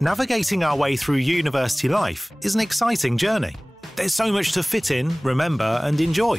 Navigating our way through university life is an exciting journey. There's so much to fit in, remember, and enjoy.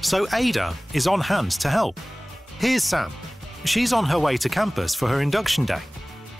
So Ada is on hand to help. Here's Sam. She's on her way to campus for her induction day.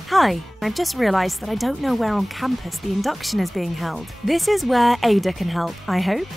Hi, I've just realised that I don't know where on campus the induction is being held. This is where Ada can help, I hope.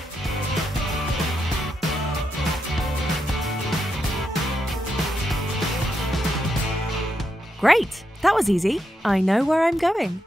Great, that was easy. I know where I'm going.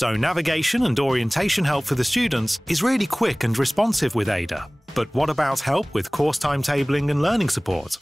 So, navigation and orientation help for the students is really quick and responsive with Ada. But what about help with course timetabling and learning support?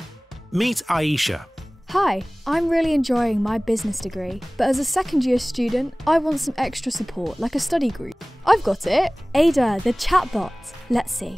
Meet Aisha. Hi, I'm really enjoying my business degree, but as a second year student, I want some extra support like a study group. I've got it! Ada, the chatbot. Let's see.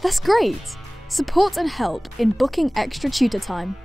That's great! Support and help in booking extra tutor time.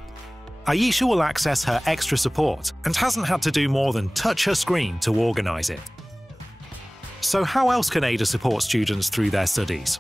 Aisha will access her extra support and hasn't had to do more than touch her screen to organise it. So, how else can Ada support students through their studies?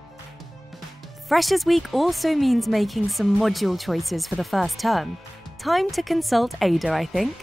Freshers Week also means making some module choices for the first term. Time to consult Ada, I think.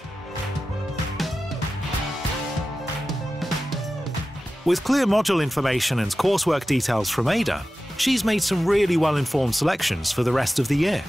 With clear module information and coursework details from Ada, she's made some really well informed selections for the rest of the year.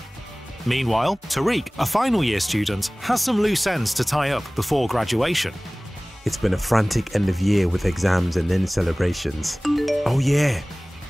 Meanwhile, Tariq, a final year student, has some loose ends to tie up before graduation. It's been a frantic end of year with exams and then celebrations. Oh, yeah,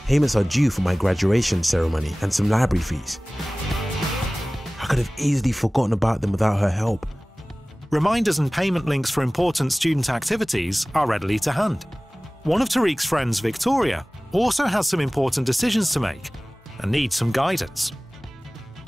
payments are due for my graduation ceremony and some library fees. I could have easily forgotten about them without her help. Reminders and payment links for important student activities are readily to hand. One of Tariq's friends, Victoria, also has some important decisions to make and needs some guidance.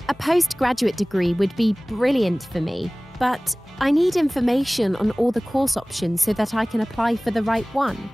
A postgraduate degree would be brilliant for me, but I need information on all the course options so that I can apply for the right one.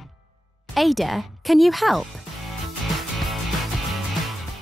Ada, can you help?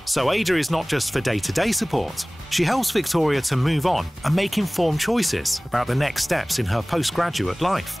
So Ada is not just for day-to-day support. She helps Victoria to move on and make informed choices about the next steps in her postgraduate life.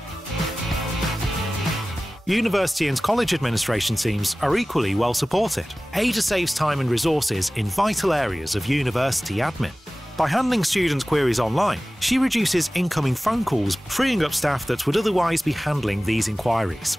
University and college administration teams are equally well supported. Ada saves time and resources in vital areas of university admin. By handling students' queries online, she reduces incoming phone calls, freeing up staff that would otherwise be handling these inquiries.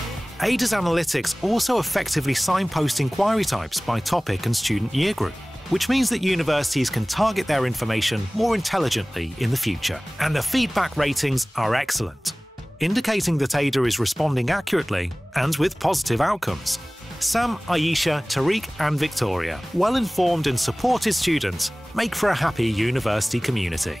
Ada's analytics also effectively signpost inquiry types by topic and student year group, which means that universities can target their information more intelligently in the future. And the feedback ratings are excellent, indicating that Ada is responding accurately and with positive outcomes. Sam, Aisha, Tariq, and Victoria, well informed and supported students, make for a happy university community.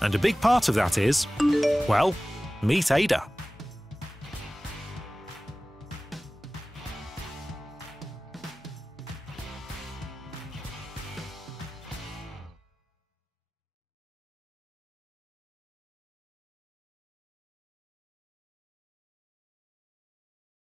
And a big part of that is, well, meet Ada.